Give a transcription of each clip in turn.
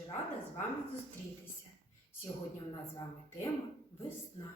Дуже рада з вами зустрітися. Сьогодні у нас з вами тема весна.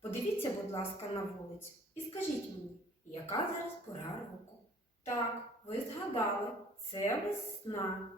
Подивіться, будь ласка, на вулицю і скажіть мені, яка зараз пора року? Так, ви згадали, це весна.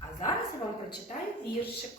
А зараз я вам прочитаю віршик.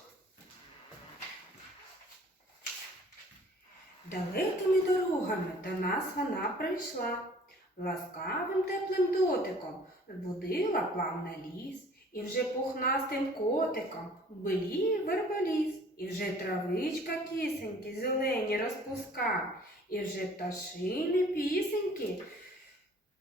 Далекими дорогами до нас вона прийшла, ласкавим теплим дотиком збудила плавна ліс, і вже пухнастим котиком беліє верболіс, і вже травичка кисеньки зелені розпуска, і вже пташини пісеньки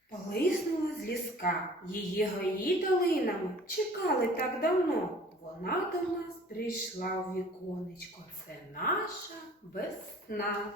полиснула з ліска. Її гаї долинами чекали так давно. Вона до нас прийшла у віконечко. Це наша весна.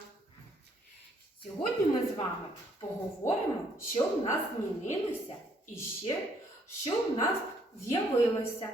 Сьогодні ми з вами поговоримо, що в нас змінилося і ще що в нас з'явилося.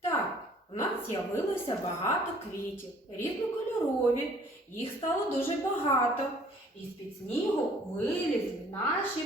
Так, у нас з'явилося багато квітів, різнокольорові, їх стало дуже багато. І з-під снігу вилізли наші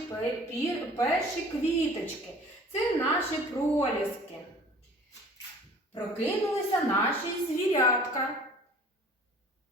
перші квіточки. Це наші проліски. Прокинулися наші звірятка.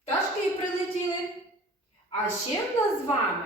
Пташки прилетіли. А ще в нас з вами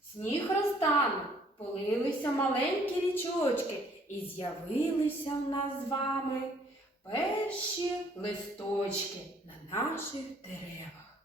сніг розтане, полилися маленькі річочки, і з'явилися в нас з вами перші листочки на наших деревах.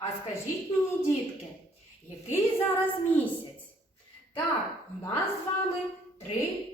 А скажіть мені, дітки, який зараз місяць? Так, у нас з вами три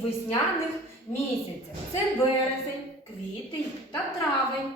весняних місяця. Це березень, квітень та травень.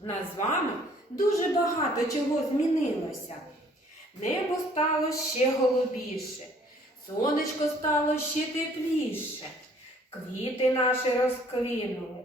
У нас з вами дуже багато чого змінилося. Небо стало ще голубіше, сонечко стало ще тепліше, квіти наші розквінули.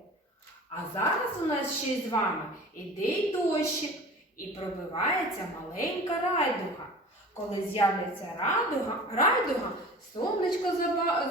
А зараз у нас ще з вами іде й дощик, і пробивається маленька райдуга. Коли з'явиться радуга, райдуга, сонечко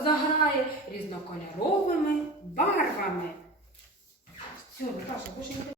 заграє різнокольоровими барвами. Все, Наташа, більше не